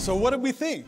So, what did we think?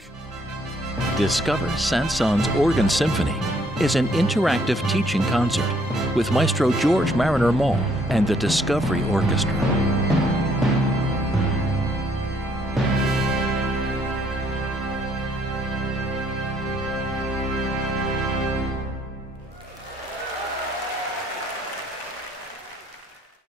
Discover Saint-Saëns' Organ Symphony is an interactive teaching concert with Maestro George Marriner Maull and the Discovery Orchestra.